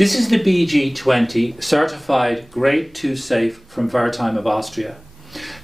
This is the BG20 certified grade 2 safe from Wertheim of Austria.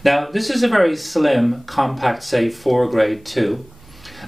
Now this is a very slim compact safe for grade 2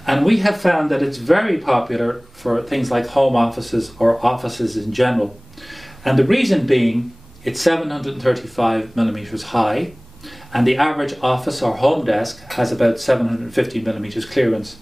and we have found that it's very popular for things like home offices or offices in general. And the reason being it's 735 millimeters high and the average office or home desk has about 750 millimeters clearance.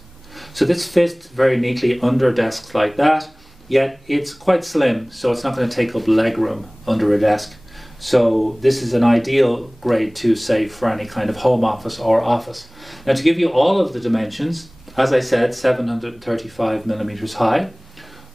So this fits very neatly under desks like that, yet it's quite slim, so it's not going to take up leg room under a desk. So this is an ideal grade 2 safe for any kind of home office or office. Now to give you all of the dimensions, as I said, 735 millimeters high,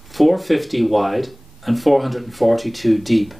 450 wide, and 442 deep.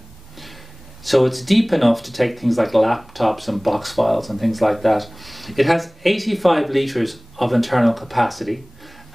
So it's deep enough to take things like laptops and box files and things like that. It has 85 litres of internal capacity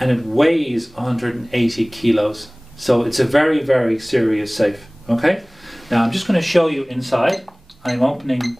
and it weighs 180 kilos. So it's a very, very serious safe. Okay? Now I'm just going to show you inside. I'm opening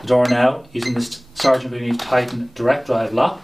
the door now using this Sergeant Bluey Titan direct drive lock.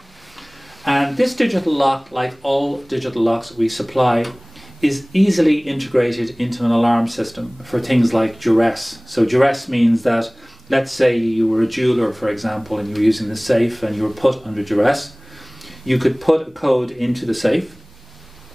And this digital lock, like all digital locks we supply, is easily integrated into an alarm system for things like duress. So duress means that let's say you were a jeweler for example and you were using the safe and you were put under duress you could put a code into the safe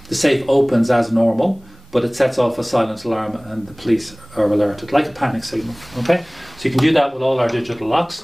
the safe opens as normal but it sets off a silent alarm and the police are alerted like a panic signal okay so you can do that with all our digital locks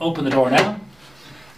open the door now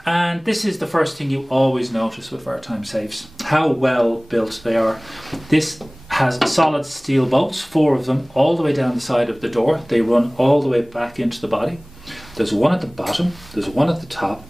and this is the first thing you always notice with Wertheim safes, how well built they are. This has solid steel bolts, four of them, all the way down the side of the door. They run all the way back into the body. There's one at the bottom, there's one at the top,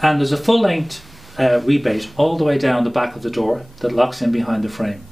and there's a full length uh, rebate all the way down the back of the door that locks in behind the frame.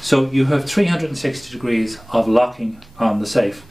So you have 360 degrees of locking on the safe.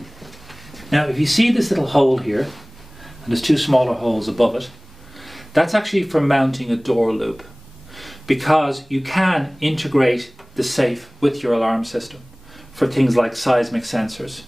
Now if you see this little hole here, and there's two smaller holes above it, that's actually for mounting a door loop because you can integrate the safe with your alarm system for things like seismic sensors.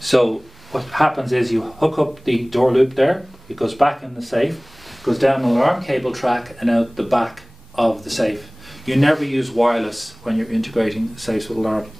So what happens is you hook up the door loop there, it goes back in the safe, goes down an alarm cable track and out the back of the safe. You never use wireless when you're integrating safes with alarm.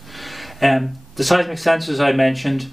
Um, the seismic sensors I mentioned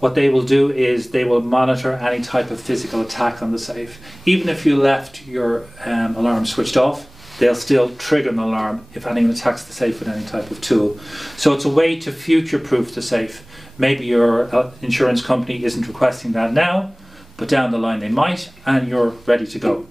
what they will do is they will monitor any type of physical attack on the safe. Even if you left your um, alarm switched off, they'll still trigger an alarm if anyone attacks the safe with any type of tool. So it's a way to future-proof the safe. Maybe your uh, insurance company isn't requesting that now, but down the line they might, and you're ready to go.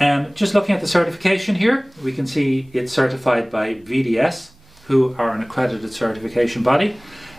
Um, just looking at the certification here, we can see it's certified by VDS, who are an accredited certification body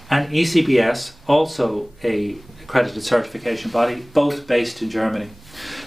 and ECBS, also a accredited certification body, both based in Germany.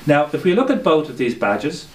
Now, if we look at both of these badges,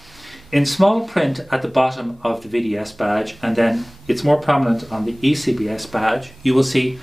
in small print at the bottom of the VDS badge, and then it's more prominent on the ECBS badge, you will see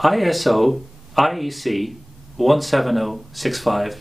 ISO IEC 17065.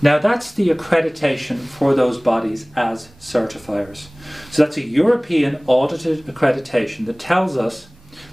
Now that's the accreditation for those bodies as certifiers. So that's a European audited accreditation that tells us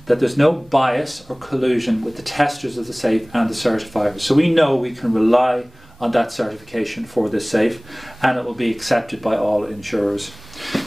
that there's no bias or collusion with the testers of the safe and the certifiers. So we know we can rely on that certification for this safe and it will be accepted by all insurers.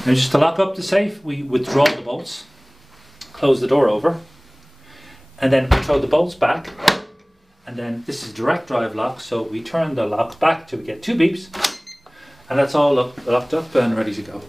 Now just to lock up the safe, we withdraw the bolts, close the door over, and then we throw the bolts back. And then this is direct drive lock, so we turn the lock back till we get two beeps, and that's all locked up and ready to go.